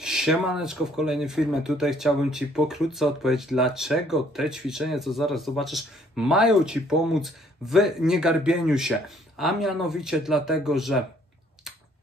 Siemaneczko w kolejnym filmie. Tutaj chciałbym Ci pokrótce odpowiedzieć, dlaczego te ćwiczenia, co zaraz zobaczysz, mają Ci pomóc w niegarbieniu się. A mianowicie dlatego, że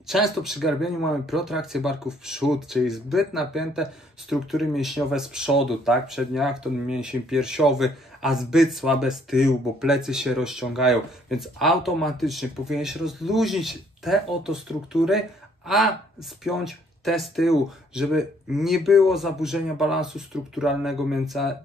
często przy garbieniu mamy protrakcję barku w przód, czyli zbyt napięte struktury mięśniowe z przodu, tak? Przedni akton, mięsień piersiowy, a zbyt słabe z tyłu, bo plecy się rozciągają. Więc automatycznie powinieneś rozluźnić te oto struktury, a spiąć te z tyłu, żeby nie było zaburzenia balansu strukturalnego między e,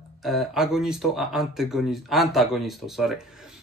agonistą a antagonistą. Sorry.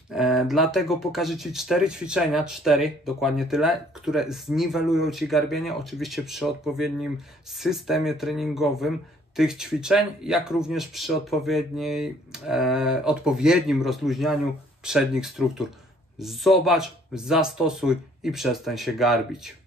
E, dlatego pokażę Ci cztery ćwiczenia, cztery, dokładnie tyle, które zniwelują Ci garbienie, oczywiście przy odpowiednim systemie treningowym tych ćwiczeń, jak również przy odpowiedniej, e, odpowiednim rozluźnianiu przednich struktur. Zobacz, zastosuj i przestań się garbić.